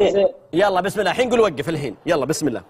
يلا بسم الله. الحين قول وقف الحين. يلا بسم الله.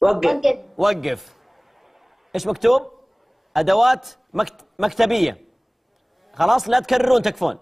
وقف. وقف. وقف. إيش مكتوب؟ أدوات مكت... مكتبية. خلاص لا تكررون تكفون.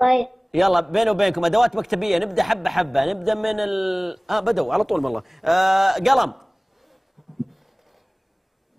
طيب. يلا بيني وبينكم أدوات مكتبية. نبدأ حبة حبة. نبدأ من ال آه بدوا على طول والله. آه قلم.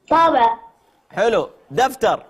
طابع. حلو. دفتر.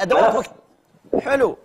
أدوات مكت... حلو.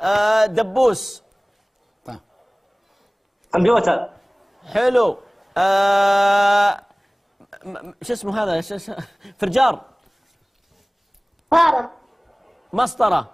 آه دبوس. طيب. كمبيوتر. حلو. آه شو اسمه هذا؟ شو اسمه؟ فرجار. مسطرة.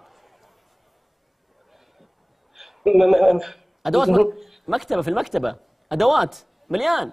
أدوات مك- مكتبة في المكتبة. أدوات. مليان.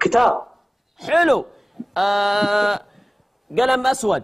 كتاب. حلو. آه قلم أسود.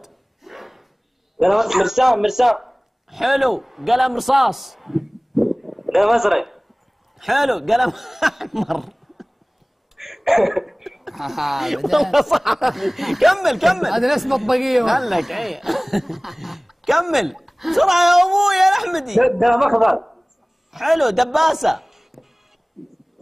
قلم مرسام مرسام. حلو قلم رصاص. قلم ازرق حلو قلم أحمر. والله صح. كمل كمل. هذا نفس مطبقيه. قال لك اي كمل. بسرعة يا أبوي يا أحمدي. قلم اخضر حلو دباسة.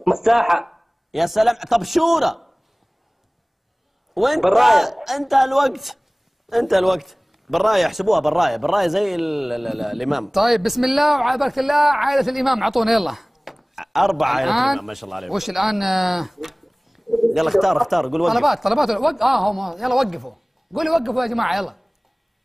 مساحة. يا سلام. طبشوره وإنت براية. انتهى الوقت انتهى الوقت. برايه احسبوها برايه برايه زي ال ال ال الإمام. طيب بسم الله وعلى بركه الله عائلة الإمام اعطونا يلا. اربعه عائلة الإمام ما شاء الله عليهم. وش الآن؟ آه، يلا اختار اختار قول وقف. طلبات طلبات وق... آه هم يلا وقفوا. قولوا وقفوا يا جماعة يلا.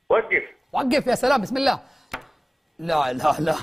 وقف. وقف يا سلام بسم الله. لا لا لا.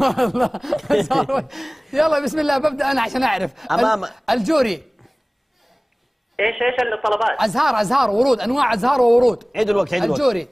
والله. يلا بسم الله ببدأ أنا عشان أعرف. أمام- ال- الجوري. إيش إيش الطلبات؟ أزهار أزهار ورود أنواع أزهار وورود. عيدوا الوقت عيدوا الوقت. الجوري.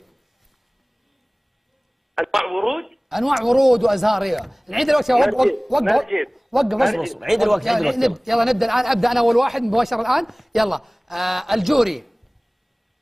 أنواع ورود؟ أنواع ورود وأزهار أيوه نعيد الوقت يا وقف وقف وقف. نرجس. وقف. عيد الوقت، يلا عيد الوقت، نب- يلا نبدأ. الآن أبدأ أنا أول واحد مباشرة الآن. يلا. آه الجوري.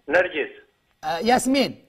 نرجس. آه ياسمين.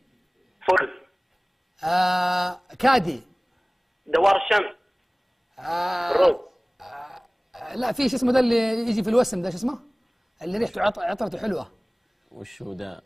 فل آه كادي. دوار الشمس. آه روز. لا في شو اسمه ده اللي يجي في الوسم ده شو اسمه؟ اللي ريحته عط- عطرته حلوة. وش هو ده؟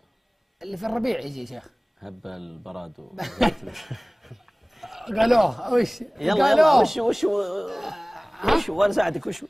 اللي في الربيع يجي يا شيخ. هبة البراد قالوه. وش يلا يلا. وش وش وش وأنا اساعدك وش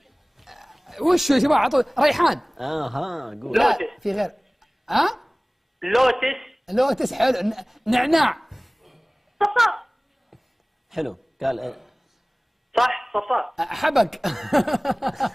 وش يا جماعة؟ عطوا ريحان. آه ها قول. لا لوتس. في غير. ها؟ لوتس. لوتس حلو. ن- نعناع. صفاء حلو. قال إيه. صح صفاء حبق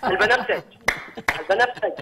البنفسج. البنفسج.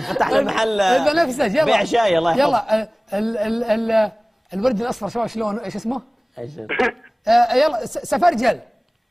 فتحنا محل البنفسج يلا. بيع شاي الله يحفظك. يلا ال ال ال الورد الأصفر شو شلون؟ إيش اسمه؟ إيش؟ آه يلا س- سفرجل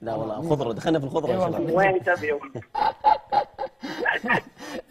لا والله خضرة دخلنا في الخضرة يا والله. شباب وين تبي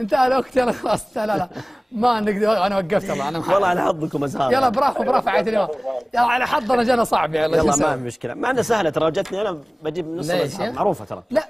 انتهى الوقت يلا خلاص لا لا ما نقدر أنا وقفت والله أنا والله على حظكم أزهار. يلا برافو برافو عيد اليوم. يلا على حظنا جانا صعب يلا يلا؟ ما في مشكلة. مع انه سهلة ترى جتني أنا بجيب نص؟ معروفة ترى. لا